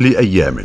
لأيام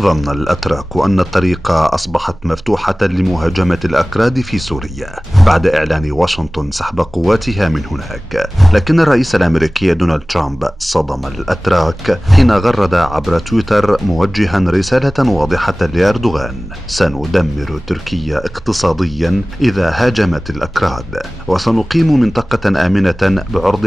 ظن الأتراك أن الطريق أصبحت مفتوحة لمهاجمة الأكراد في سوريا. بعد إعلان واشنطن سحب قواتها من هناك لكن الرئيس الأمريكي دونالد ترامب صدم الأتراك حين غرد عبر تويتر موجها رسالة واضحة لأردوغان سندمر تركيا اقتصاديا إذا هاجمت الأكراد وسنقيم منطقة آمنة بعرض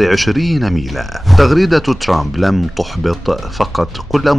عشرين ميلا تغريدة ترامب لم تحبط فقط كل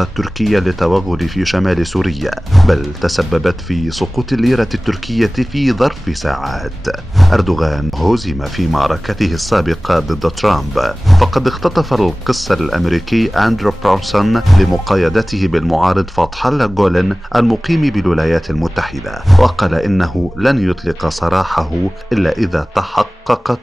مخططات تركيا للتوغل في شمال سوريا بل تسببت في سقوط الليرة التركية في ظرف ساعات. أردوغان هزم في معركته السابقة ضد ترامب. فقد اختطف القس الأمريكي أندرو برونسون لمقايدته بالمعارض فتح جولن المقيم بالولايات المتحدة وقال إنه لن يطلق سراحه إلا إذا تحققت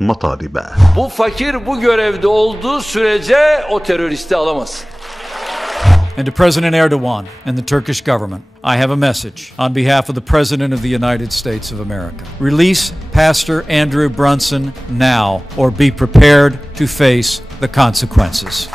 مطالبه. Bu fakir bu görevde olduğu sürece o teröristi alamaz. And to President Erdogan and the Turkish government, I have a message on behalf of the President of the United States of America. Release Pastor Andrew Brunson now, or be prepared to face the consequences.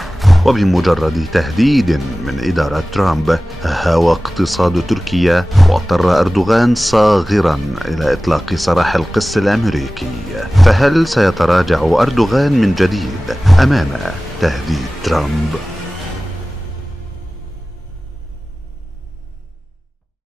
وبمجرد تهديد من إدارة ترامب هاوى اقتصاد تركيا واضطر أردوغان صاغرا إلى إطلاق سراح القس الأمريكي فهل سيتراجع أردوغان من جديد أمام تهديد ترامب؟